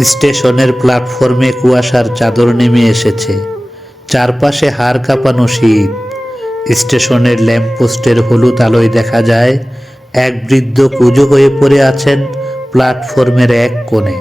স্টেশনের প্ল্যাটফর্মে কুয়াশার চাদর নেমে এসেছে। চারপাশে হাড় কাঁপানো শীত। স্টেশনের ল্যাম্পপোস্টের হলুদ আলোয় দেখা যায়, এক বৃদ্ধ কুজো হয়ে পড়ে আছেন প্ল্যাটফর্মের এক কোণে।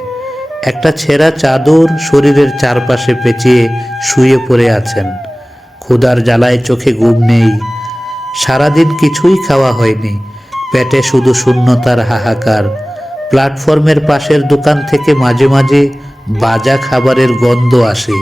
একটা ছেঁড়া চাদর শরীরের চারপাশে পেঁচিয়ে শুয়ে পড়ে আছেন। ক্ষুধার জ্বালায় চোখে ঘুম নেই। সারাদিন কিছুই খাওয়া হয়নি। পেটে শুধু শূন্যতার হাহাকার। প্ল্যাটফর্মের পাশের দোকান থেকে মাঝে মাঝে বাজা খাবারের গন্ধ আসে,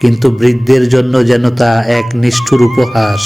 কিন্তু বৃদ্ধের জন্য যেন তা এক নিষ্ঠুর উপহাস।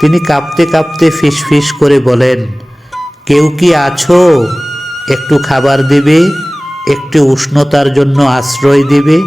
তিনি কাঁপতে কাঁপতে ফিস ফিস করে বলেন, কেউ কি আছো? একটু খাবার দিবে? একটু উষ্ণতার জন্য আশ্রয় দিবে?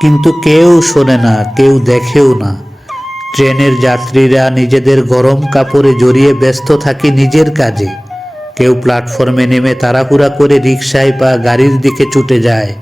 কিন্তু কেউ শোনে না, কেউ দেখেও না। ট্রেনের যাত্রীরা নিজেদের গরম কাপড়ে জড়িয়ে ব্যস্ত থাকে নিজের কাজে। কেউ প্ল্যাটফর্মে নেমে তাড়াহুড়া করে রিকশায় বা গাড়ির দিকে ছুটে যায়।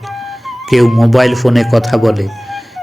কেউ মোবাইল ফোনে কথা বলে।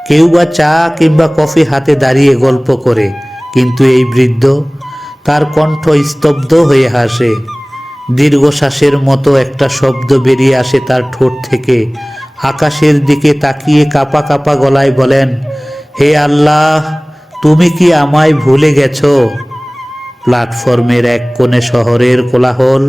কেউ বা চা কিংবা কফি হাতে দাঁড়িয়ে গল্প করে। কিন্তু এই বৃদ্ধ তার কণ্ঠ স্তব্ধ হয়ে হাসে। দীর্ঘশ্বাসের মতো একটা শব্দ বেরিয়ে আসে তার ঠোঁট থেকে। আকাশের দিকে তাকিয়ে কাপা কাপা গলায় বলেন, হে আল্লাহ, তুমি কি আমায় ভুলে গেছো? প্ল্যাটফর্মের এক কোণে শহরের কোলাহল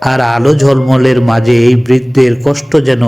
আর আলো ঝলমলের মাঝে এই বৃদ্ধের কষ্ট যেন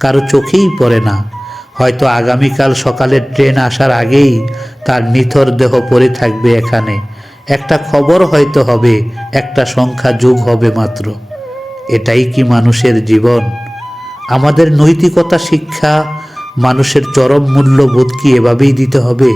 কারও চোখেই পড়ে না। হয়তো আগামীকাল সকালের ট্রেন আসার আগেই তার নিথর দেহ পড়ে থাকবে এখানে। একটা খবর হয়তো হবে, একটা সংখ্যা যোগ হবে মাত্র। এটাই কি মানুষের জীবন? আমাদের নৈতিকতা, শিক্ষা, মানুষের চরম মূল্যবোধ কি এভাবেই দিতে হবে?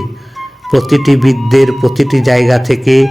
প্রতিটি বিদ্যের প্রতিটি জায়গা থেকে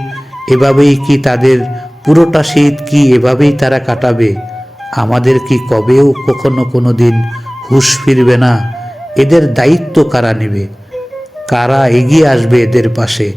এভাবেই কি তাদের পুরোটা শীত কি এভাবেই তারা কাটাবে? আমাদের কি কবেও কখনো কোনো দিন হুশ ফিরবে না? এদের দায়িত্ব কারা নেবে? কারা এগিয়ে আসবে এদের পাশে?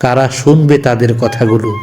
কারা শুনবে তাদের কথাগুলো?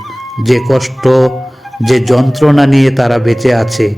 যে কষ্ট, যে যন্ত্রণা নিয়ে তারা বেঁচে আছে,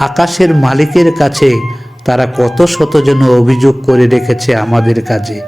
আকাশের মালিকের কাছে তারা কত শত যেন অভিযোগ করে রেখেছে আমাদের কাজে।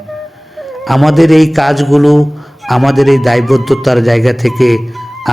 আমাদের এই কাজগুলো আমাদের এই দায়বদ্ধতার জায়গা থেকে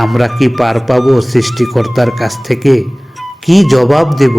আমরা কি পার পাবো সৃষ্টিকর্তার কাছ থেকে? কি জবাব দেব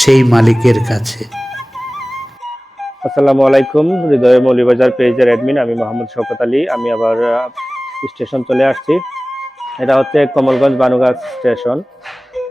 সেই মালিকের কাছে? আসসালামু আলাইকুম, হৃদয় মৌলিবাজার পেজের অ্যাডমিন আমি মোহাম্মদ শওকত আলী। আমি আবার স্টেশন চলে আসছি। এটা হচ্ছে কমলগঞ্জ বানুগাছ স্টেশন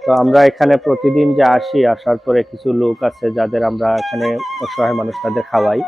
তো আমরা এখানে প্রতিদিন যে আসি, আসার পরে কিছু লোক আছে যাদের আমরা এখানে অসহায় মানুষ তাদের খাওয়াই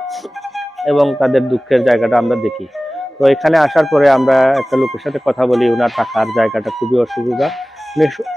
এবং তাদের দুঃখের জায়গাটা আমরা দেখি। তো এখানে আসার পরে আমরা একটা লোকের সাথে কথা বলি ওনার থাকার জায়গাটা খুবই অসুবিধা।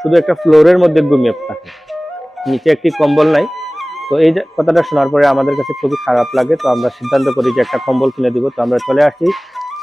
শুধু একটা ফ্লোরের মধ্যে ঘুমিয়ে থাকে। নিচে একটি কম্বল নাই। তো এই যে কথাটা শোনার পরে আমাদের কাছে খুবই খারাপ লাগে। তো আমরা সিদ্ধান্ত করি যে একটা কম্বল কিনে দিব। তো আমরা চলে আসছি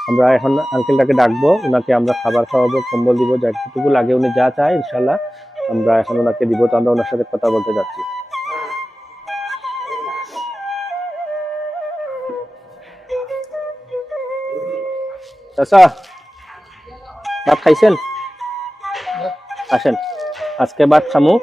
আমরা এখন আঙ্কেলটাকে ডাকবো। ওনাকে আমরা খাবার খাওয়াবো, কম্বল দিব যতটুকু লাগে উনি যা চায় ইনশাল্লাহ আমরা এখন ওনাকে দিব। তো আমরা ওনার সাথে কথা বলতে যাচ্ছি। চাচা, ভাত খাইছেন? আসেন, আজকে ভাত খামু।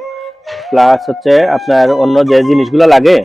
প্লাস হচ্ছে আপনার অন্য যে জিনিসগুলো লাগে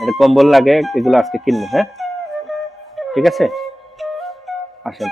এটা কম্বল লাগে, এগুলো আজকে কিনবো হ্যাঁ? ঠিক আছে? আসেন।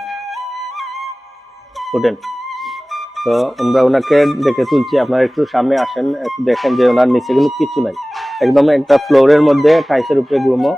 উঠেন। তো আমরা ওনাকে দেখে তুলছি, আপনারা একটু সামনে আসেন, একটু দেখেন যে ওনার নিচে কিন্তু কিছু নাই। একদম একটা ফ্লোরের মধ্যে টাইসের উপরে ঘুমো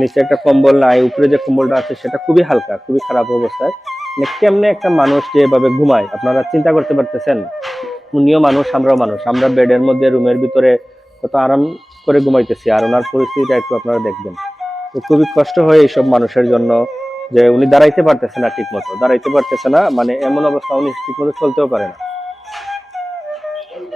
নিচে একটা কম্বল নাই, উপরে যে কম্বলটা আছে সেটা খুবই হালকা, খুবই খারাপ অবস্থায়। মানে কেমনে একটা মানুষ যে এভাবে ঘুমায়, আপনারা চিন্তা করতে পারতেছেন? উনিও মানুষ, আমরাও মানুষ। আমরা বেডের মধ্যে, রুমের ভিতরে কত আরাম করে ঘুমাইতেছি, আর ওনার পরিস্থিতিটা একটু আপনারা দেখবেন। তো খুবই কষ্ট হয় এইসব মানুষের জন্য যে উনি দাঁড়াইতে পারতেছে না ঠিক মতো দাঁড়াইতে পারতেছে না মানে এমন অবস্থা উনি ঠিক মতো চলতেও পারে না।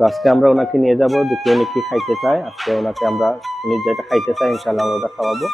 তো আজকে আমরা ওনাকে নিয়ে যাব দেখি উনি কি খাইতে চায়। আজকে ওনাকে আমরা উনি যেটা খাইতে চায় ইনশাল্লাহ আমরা ওটা খাওয়াবো।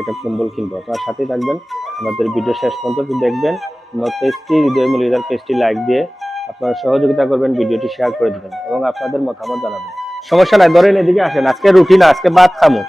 এটা কম্বল কিনবো। আপনার সাথেই থাকবেন, আমাদের ভিডিও শেষ পর্যন্ত একটু দেখবেন। আমার পেজটি হৃদয় মলিদার পেজটি লাইক দিয়ে আপনারা সহযোগিতা করবেন ভিডিওটি শেয়ার করে দিবেন এবং আপনাদের মতামত জানাবেন। সমস্যা নাই, ধরেন এদিকে আসেন। আজকে রুটি না, আজকে ভাত খামো।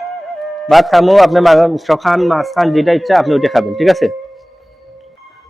ভাত খামো, আপনি মাংস খান মাছ খান যেটা ইচ্ছা আপনি ওইটা খাবেন, ঠিক আছে?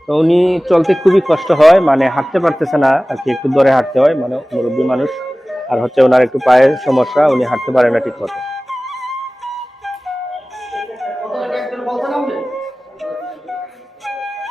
তো উনি চলতে খুবই কষ্ট হয় মানে হাঁটতে পারতেছে না, আর কি একটু দরে হাঁটতে হয় মানে মুরব্বী মানুষ। আর হচ্ছে ওনার একটু পায়ের সমস্যা, উনি হাঁটতে পারে না ঠিক মতো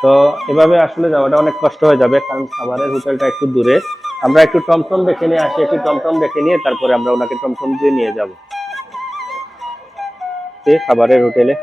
তো এভাবে আসলে যাওয়াটা অনেক কষ্ট হয়ে যাবে, কারণ খাবারের হোটেলটা একটু দূরে। আমরা একটু টমটম দেখে নিয়ে আসি, একটু টমটম দেখে নিয়ে তারপরে আমরা ওনাকে টমটম দিয়ে নিয়ে যাব। খাবারের হোটেলে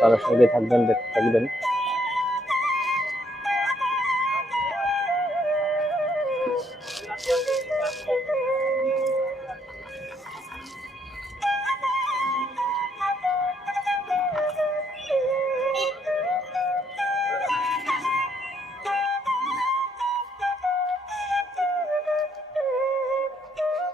তার সঙ্গে থাকবেন থাকবেন।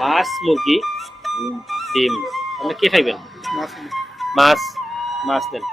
মাছ মুরগি ডিম। আপনি কি খাইবেন? মাছ মাছ দেন।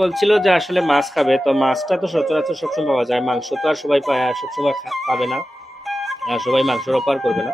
বলছিল যে আসলে মাছ খাবে তো মাছটা তো সচরাচর সবসময় পাওয়া যায়। মাংস তো আর সবাই পায় আর সবসময় পাবে না। আর সবাই মাংসের অপার করবে না।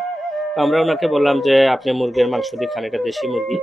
তো আমরা ওনাকে বললাম যে আপনি মুরগির মাংস দিয়ে খান এটা দেশি মুরগি।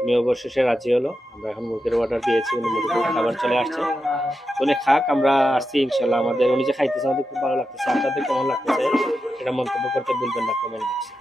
উনি অবশেষে রাজি হলো। আমরা এখন মুরগির অর্ডার দিয়েছি উনি মুরগির খাবার চলে আসছে। উনি খাক আমরা আসছি ইনশাল্লাহ আমাদের উনি যে খাইতেছে আমাদের খুব ভালো লাগতেছে। আপনাদের কেমন লাগতেছে? এটা মন্তব্য করতে ভুলবেন না কমেন্ট বক্সে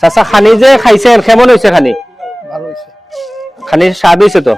চাচা খানি যে খাইছেন কেমন হয়েছে খানি? ভালো হয়েছে খানির স্বাদ হয়েছে তো।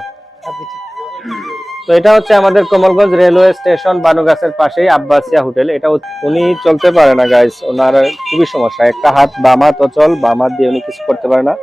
তো এটা হচ্ছে আমাদের কমলগঞ্জ রেলওয়ে স্টেশন বানুগাছের পাশেই আব্বাসিয়া হোটেল। এটা উনি চলতে পারে না গাইস ওনার খুবই সমস্যা। একটা হাত বামাত অচল বামাত দিয়ে উনি কিছু করতে পারে না।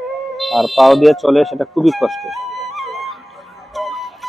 আর পাও দিয়ে চলে, সেটা খুবই কষ্ট।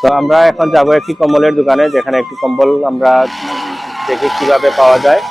তো আমরা এখন যাব একটি কম্বলের দোকানে, যেখানে একটি কম্বল আমরা দেখি কীভাবে পাওয়া যায়।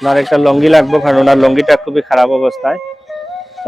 ওনার একটা লঙ্গি লাগবো, কারণ ওনার লঙ্গিটা খুবই খারাপ অবস্থায়।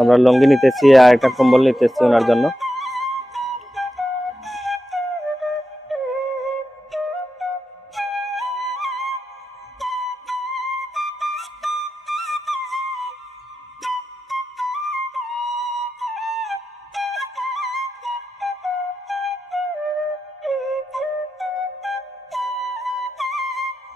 আমরা লঙ্গি নিতেছি আর একটা কম্বল নিতেছি ওনার জন্য।